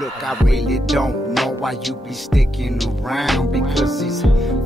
Look, I really don't know why you be sticking around because he's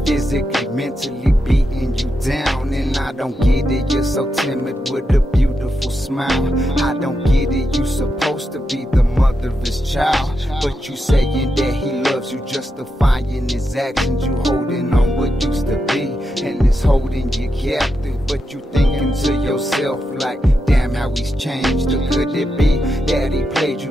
physically, mentally beating you down. And I don't get it, you're so timid with a beautiful smile. I don't get it, You're supposed to be the mother of his child. But you saying that he loves you, justifying his actions. You holding on what used to be, and it's holding you captive. But you thinking to yourself, like, damn, how he's changed. Or could it be that he played you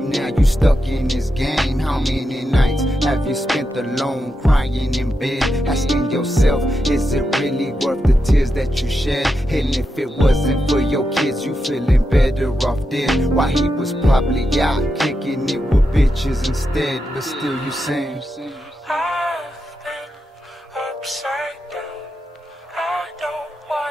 now? You stuck in his game. How many nights have you spent alone, crying in bed, asking yourself, is it really worth the tears that you shed? And if it wasn't for your kids, you feeling better off dead. Why he was probably out kicking it with bitches instead, but still you saying.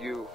You.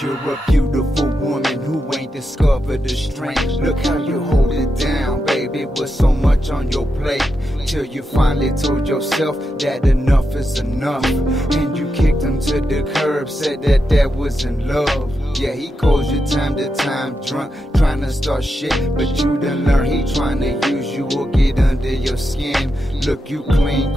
You're a beautiful woman who ain't discovered the strength. Look how you hold it down, baby, with so much on your plate. Till you finally told yourself that enough is enough. And you kicked him to the curb, said that that wasn't love. Yeah, he calls you time to time drunk, trying to start shit. But you done learn he trying to use you or get under your skin. Look, you clean,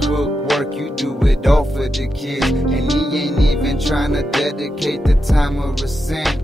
cook, work, you do it all for the kids. And he ain't even trying to dedicate the time cent.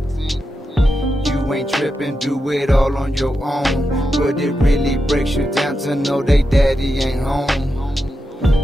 You ain't tripping, do it all on your own. But it really breaks you down to know they daddy ain't home.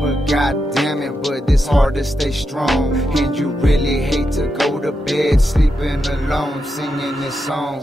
But god damn it, but it's hard to stay strong. And you really hate to go to bed sleeping alone, singing this song.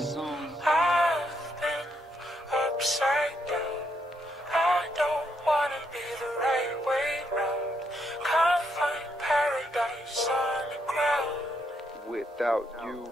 I've been upside down. I don't wanna be the right way round. Can't find paradise on the ground. Without you.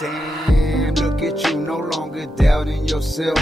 Damn, look at you, no longer doubting yourself.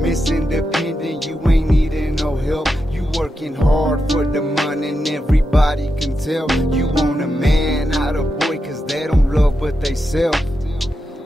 Miss Independent, you ain't needing no help. You working hard for the money, and everybody can tell. You want a man, not a boy, cause they don't love but they self.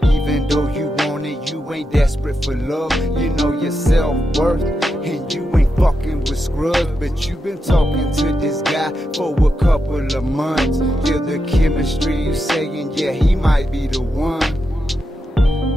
Even though you want it, you ain't desperate for love. You know your self worth, and you fucking with scrubs. But you've been talking to this guy for a couple of months. Feel the chemistry, you saying, yeah, he might be the one.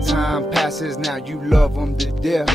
Time passes, now you love him to death.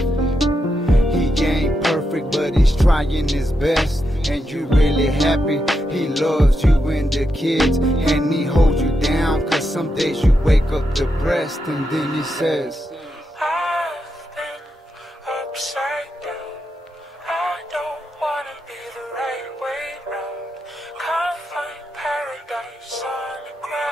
He ain't perfect, but he's trying his best. And you really happy. He loves you and the kids, and he holds you down. Cause some days you wake up depressed, and then he says,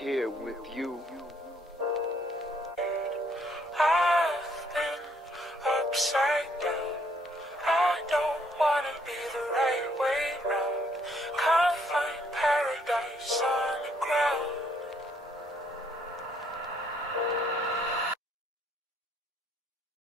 Here with you.